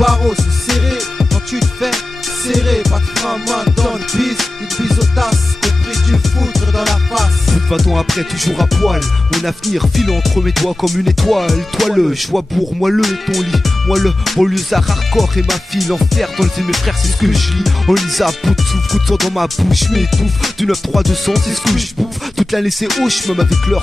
barreau se serrer quand tu te fais serrer. Pas de frein, main dans le bis, une bise aux tasses, compris du foutre dans la face. Plus de 20 ans après, toujours à poil. Mon avenir file entre mes doigts comme une étoile. Toi le choix pour moi le ton lit. Moi le banlieusard hardcore et ma fille l'enfer dans yeux de mes frères, c'est ce que je lis. On lit à bout de souffle, coup de sang dans ma bouche, m'étouffe. Du 9-3 de sang, c'est ce que je bouffe. Toute la laissée hoche, même avec leur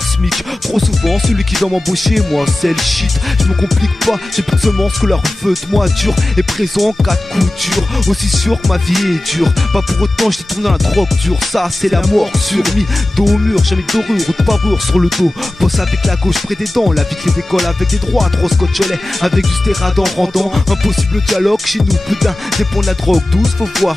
smic. Trop souvent, celui qui doit m'embaucher, moi, c'est le shit. Je me complique pas, j'ai plus seulement ce que leur veut de moi dur et présent en cas de coup dur. Aussi sûr que ma vie est dure. Pas pour autant, je tourne dans la drogue dure. Ça, c'est la mort sur mis dos au mur, jamais de dorure ou de parure sur le dos. Bosse avec la gauche près des dents, la vie que les écoles avec des droits, trop scotch au lait, avec du stéradon rendant. Impossible dialogue chez nous, putain, dépend de la drogue douce. Faut voir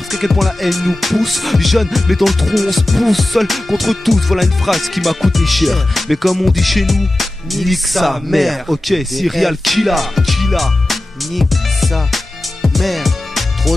à quel point la haine nous pousse. Jeune, mais dans le trou, on se pousse seul contre tous. Voilà une phrase qui m'a coûté cher. Mais comme on dit chez nous, nique sa mère. Ok, Serial Killa, Killa. Nique sa mère.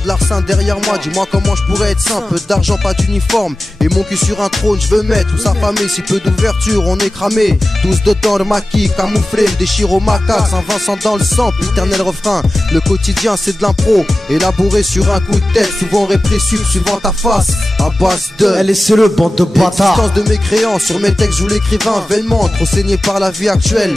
De larcin derrière moi, dis-moi comment je pourrais être sain. Peu d'argent, pas d'uniforme. Et mon cul sur un trône, je veux mettre tout s'affamer. Si peu d'ouverture, on est cramé. Tous dedans, le maquis, camouflé, me déchire au macaque. Saint-Vincent dans le sang, l'éternel refrain. Le quotidien, c'est de l'impro. Élaboré sur un coup de tête, souvent répressible, suivant ta face. À base de. Laissez-le, bande de bâtards. De mes créances, sur mes textes, joue l'écrivain vainement, trop saigné par la vie actuelle.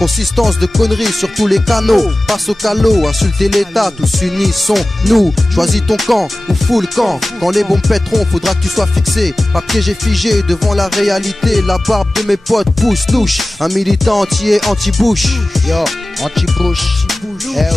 Consistance de conneries sur tous les canaux. Passe au calot, insulter l'État, tous unissons nous. Choisis ton camp ou fous le camp. Quand les bombes pèteront, faudra que tu sois fixé. Pas piégé figé devant la réalité. La barbe de mes potes pousse louche. Un militant entier anti-bouche. Yo, anti-bouche. Eh oh.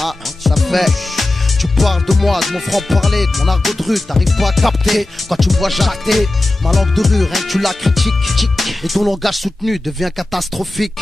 Ah, ça fait. Tu parles de moi, de mon franc-parler, de mon argot de rue, t'arrives pas à capter Quand tu me vois jacter, ma langue de rue, rien tu la critiques Et ton langage soutenu devient catastrophique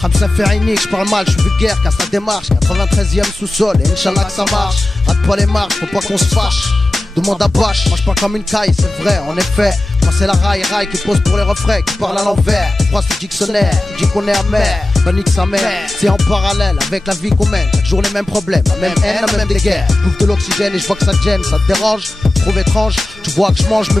Ramsa Ferrini, je parle mal, je suis vulgaire car ça démarche 93ème sous-sol et Inch'Allah que ça marche Rate pas les marches, faut pas qu'on se fâche Demande à Bache, moi je parle comme une caille, c'est vrai, en effet. Moi c'est la raille raille qui pose pour les refrains, qui parle à l'envers. Croise le dictionnaire, dit qu'on est amer, bah nique sa mère. C'est en parallèle avec la vie qu'on mène, chaque jour les mêmes problèmes, la même haine, la même des guerres. Bouffe de l'oxygène et je vois que ça te gêne, ça te dérange. Trouve étrange, tu vois que je mange mes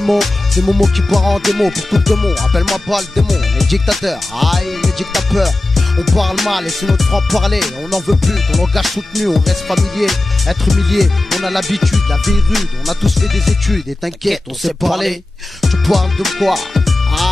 mots. C'est mon mot qui part en démo pour tout le monde. Appelle-moi pas le démon, les dictateurs, aïe, les dictateurs. On parle mal et c'est notre franc-parler. On n'en veut plus, ton langage soutenu, on reste familier. Être humilié, on a l'habitude, la vie rude. On a tous fait des études et t'inquiète, on sait parler. Tu parles de quoi?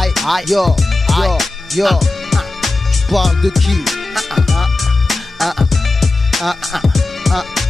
Aïe, aïe, yo, yo, yo. Tu parles de qui? On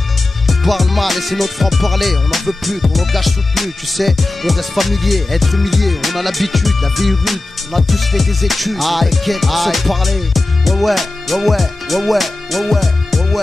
parle mal et c'est notre franc-parler. On n'en veut plus, ton langage soutenu, tu sais. On reste familier, être humilié, on a l'habitude, la vie est rude. On a tous fait des études, Aïe, t'inquiète, on sait parler. Ouais, ouais, ouais, ouais, ouais, ouais, ouais, ouais, ouais.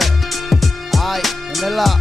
Aïe, on est là.